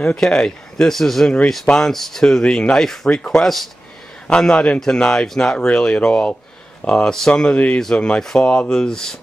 Okay, this is in response to the knife request. I'm not into knives, not really at all. Uh, some of these are my father's,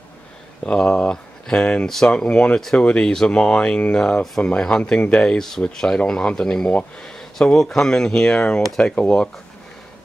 uh, and some one or two of these are mine uh, from my hunting days, which I don't hunt anymore. So we'll come in here and we'll take a look.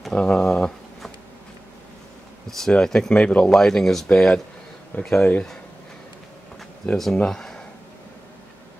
Uh, let's see, I think maybe the lighting is bad. Okay, there's another.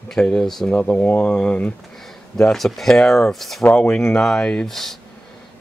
Okay, there's another one. That's a pair of throwing knives.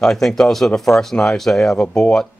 I think those are the first knives I ever bought.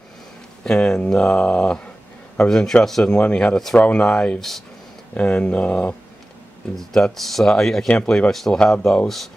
And uh, I was interested in learning how to throw knives. And uh, that's, uh, I, I, can't believe I still have those.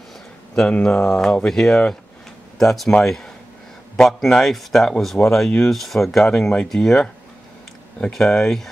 Then uh, over here, that's my buck knife. That was what I used for gutting my deer. Okay.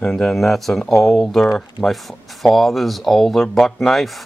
And then that's an older, my father's older buck knife,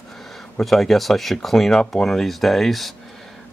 which I guess I should clean up one of these days.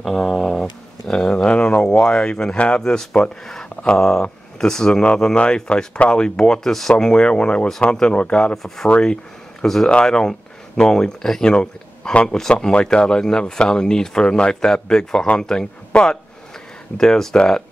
Uh, and I don't know why I even have this, but uh, this is another knife. I probably bought this somewhere when I was hunting or got it for free, because I don't normally, you know, hunt with something like that. I never found a need for a knife that big for hunting, but there's that.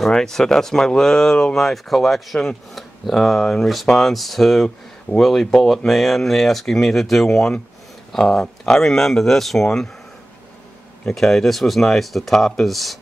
All right, so that's my little knife collection uh, in response to Willie Bulletman asking me to do one. Uh, I remember this one. Okay, this was nice. The top is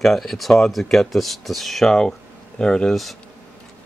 got. It's hard to get this to show. There it is.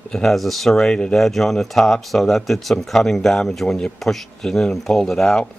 It has a serrated edge on the top, so that did some cutting damage when you pushed it in and pulled it out.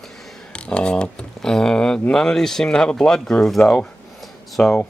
Uh, none of these seem to have a blood groove though. So,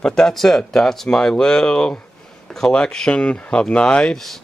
but that's it. That's my little collection of knives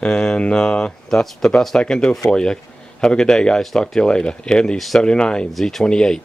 and uh, that's the best I can do for you. Have a good day guys. Talk to you later. Andy 79 Z28.